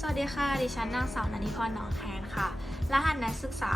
สวัสดีค่ะ ดิฉันนางสาวนันทิพรหนองแคนค่ะ รหัสนักศึกษา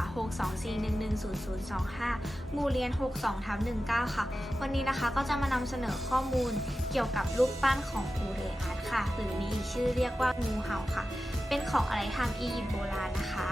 624110025 หมู่เรียน 62ทับ19 ค่ะ วันนี้นะคะก็จะมานำเสนอข้อมูลเกี่ยวกับรูปปั้นของงูเรอาร์ตค่ะ หรือมีอีกชื่อเรียกว่างูเห่าค่ะ เป็นของอะไรทางอียิปต์โบราณนะคะ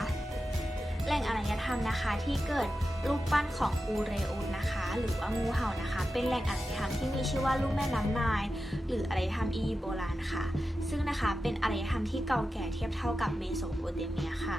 ยธรรมนะคะที่เกิดรูปปั้นของอูเรอุนนะคะ หรือว่างูเห่านะคะ เป็นแหล่งอารยธรรมที่มีชื่อว่าลุ่มแม่น้ำนาย หรืออารยธรรมอียิปต์โบราณค่ะ ซึ่งนะคะเป็นอารยธรรมที่เก่าแก่เทียบเท่ากับเมโสโปเตเมียค่ะ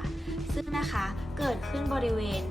ซึ่งนะคะเกิดขึ้นบริเวณ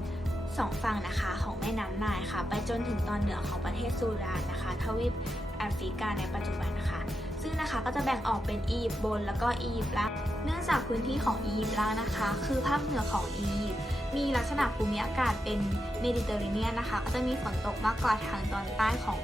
สองฝั่งนะคะของแม่น้ำนายค่ะ ไปจนถึงตอนเหนือของประเทศซูดานนะคะ ทวีปแอฟริกาในปัจจุบันนะคะซึ่งนะคะก็จะแบ่งออกเป็นอียิปต์บนแล้วก็อียิปต์ล่าง เนื่องจากพื้นที่ของอียิปต์ล่างนะคะ คือภาคเหนือของอียิปต์ มีลักษณะภูมิอากาศเป็นเมดิเตอร์เรเนียนนะคะ ก็จะมีฝนตกมากกว่าทางตอนใต้ของ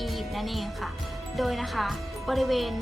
อียิปต์นั่นเองค่ะ โดยนะคะ บริเวณ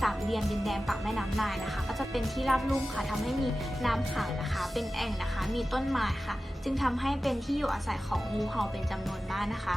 สามเหลี่ยมดินแดนปากแม่น้ำนายนะคะ ก็จะเป็นที่ราบลุ่มค่ะทำให้มีน้ำขังนะคะ เป็นแอ่งนะคะ มีต้นไม้ค่ะ จึงทำให้เป็นที่อยู่อาศัยของงูเห่าเป็นจำนวนมากนะคะ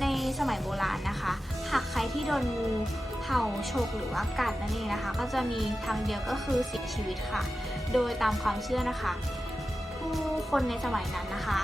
ในสมัยโบราณนะคะ หากใครที่โดนงูเห่าฉกหรือว่ากัดนั่นเองนะคะ ก็จะมีทางเดียวก็คือเสียชีวิตค่ะ โดยตามความเชื่อนะคะ ผู้คนในสมัยนั้นนะคะ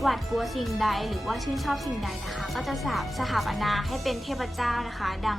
หวาดกลัวสิ่งใดหรือว่าชื่นชอบสิ่งใดนะคะ ก็จะสาบสถาปนาให้เป็นเทพเจ้านะคะ ดัง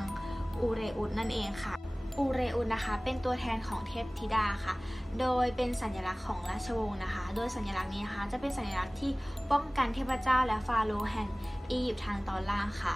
อูเรอุสนั่นเองค่ะอูเรอุสนะคะเป็นตัวแทนของเทพธิดาค่ะ โดยเป็นสัญลักษณ์ของราชวงศ์นะคะ โดยสัญลักษณ์นี้นะคะจะเป็นสัญลักษณ์ที่ป้องกันเทพเจ้าและฟาโรห์แห่งอียิปต์ทางตอนล่างค่ะ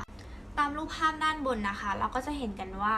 ตามรูปภาพด้านบนนะคะ เราก็จะเห็นกันว่า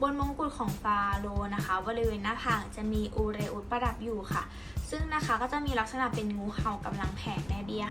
บนมงกุฎของฟาโรห์นะคะ บริเวณหน้าผากจะมีอูเรอุสประดับอยู่ค่ะ ซึ่งนะคะก็จะมีลักษณะเป็นงูเห่ากำลังแผ่แม่เบี้ย